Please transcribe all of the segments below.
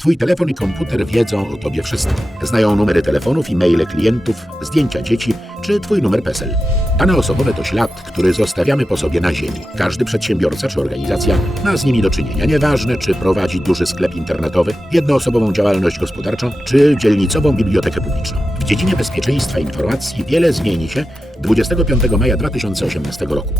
Twój telefon i komputer wiedzą o tobie wszystko. Znają numery telefonów i maile klientów, zdjęcia dzieci czy twój numer PESEL. Dane osobowe to ślad, który zostawiamy po sobie na ziemi. Każdy przedsiębiorca czy organizacja ma z nimi do czynienia. Nieważne, czy prowadzi duży sklep internetowy, jednoosobową działalność gospodarczą, czy dzielnicową bibliotekę publiczną. W dziedzinie bezpieczeństwa informacji wiele zmieni się 25 maja 2018 roku.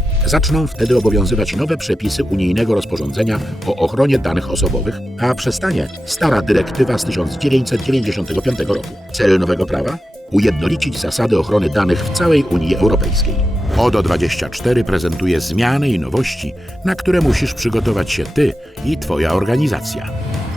Zaczną wtedy obowiązywać nowe przepisy unijnego rozporządzenia o ochronie danych osobowych, a przestanie stara dyrektywa z 1995 roku. Cel nowego prawa? Ujednolicić zasady ochrony danych w całej Unii Europejskiej. ODO 24 prezentuje zmiany i nowości, na które musisz przygotować się Ty i Twoja organizacja.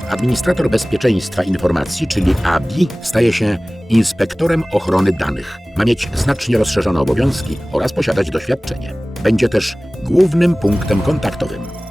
Administrator Bezpieczeństwa Informacji, czyli ABI, staje się inspektorem ochrony danych. Ma mieć znacznie rozszerzone obowiązki oraz posiadać doświadczenie. Będzie też głównym punktem kontaktowym.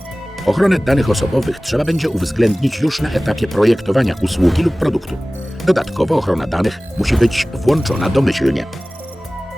Ochronę danych osobowych trzeba będzie uwzględnić już na etapie projektowania usługi lub produktu. Dodatkowo ochrona danych musi być włączona domyślnie.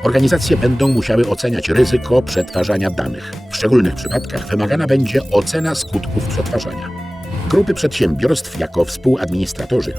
Organizacje będą musiały oceniać ryzyko przetwarzania danych. W szczególnych przypadkach wymagana będzie ocena skutków przetwarzania. Grupy przedsiębiorstw jako współadministratorzy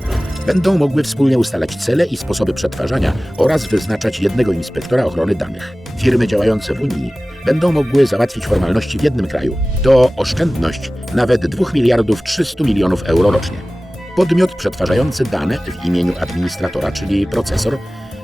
będą mogły wspólnie ustalać cele i sposoby przetwarzania oraz wyznaczać jednego inspektora ochrony danych. Firmy działające w Unii będą mogły załatwić formalności w jednym kraju. To oszczędność nawet 2 miliardów 300 milionów euro rocznie. Podmiot przetwarzający dane w imieniu administratora, czyli procesor,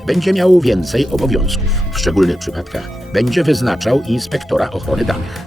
będzie miał więcej obowiązków. W szczególnych przypadkach będzie wyznaczał inspektora ochrony danych.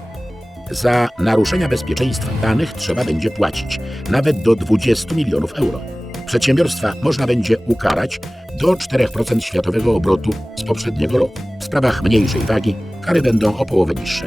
Za naruszenia bezpieczeństwa danych trzeba będzie płacić nawet do 20 milionów euro. Przedsiębiorstwa można będzie ukarać do 4% światowego obrotu z poprzedniego roku. W sprawach mniejszej wagi kary będą o połowę niższe.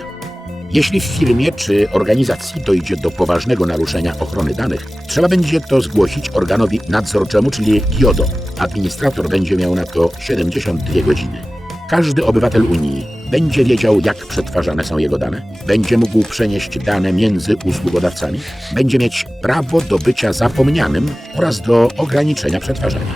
Jeśli w firmie czy organizacji dojdzie do poważnego naruszenia ochrony danych, trzeba będzie to zgłosić organowi nadzorczemu, czyli GIODO. Administrator będzie miał na to 72 godziny. Każdy obywatel Unii będzie wiedział, jak przetwarzane są jego dane, będzie mógł przenieść dane między usługodawcami, będzie mieć prawo do bycia zapomnianym oraz do ograniczenia przetwarzania.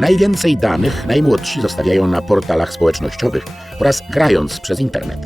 Najwięcej danych najmłodsi zostawiają na portalach społecznościowych oraz grając przez internet.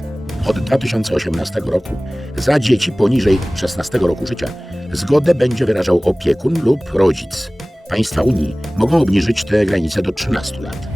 Od 2018 roku za dzieci poniżej 16 roku życia zgodę będzie wyrażał opiekun lub rodzic. Państwa Unii mogą obniżyć te granice do 13 lat.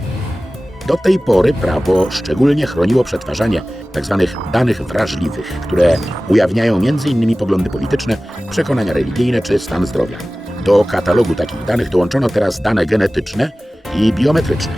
Do tej pory prawo szczególnie chroniło przetwarzanie tzw. danych wrażliwych, które ujawniają m.in. poglądy polityczne, przekonania religijne czy stan zdrowia. Do katalogu takich danych dołączono teraz dane genetyczne i biometryczne.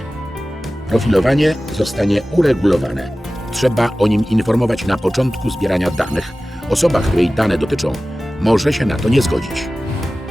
Profilowanie zostanie uregulowane. Trzeba o nim informować na początku zbierania danych. Osoba, której dane dotyczą, może się na to nie zgodzić.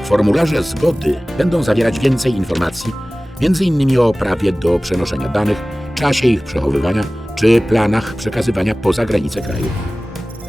Formularze zgody będą zawierać więcej informacji, m.in. o prawie do przenoszenia danych, czasie ich przechowywania czy planach przekazywania poza granice kraju.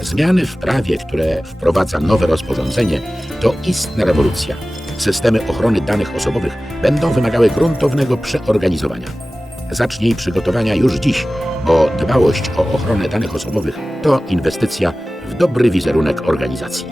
Zmiany w prawie, które wprowadza nowe rozporządzenie, to istna rewolucja. Systemy ochrony danych osobowych będą wymagały gruntownego przeorganizowania. Zacznij przygotowania już dziś, bo dbałość o ochronę danych osobowych to inwestycja w dobry wizerunek organizacji.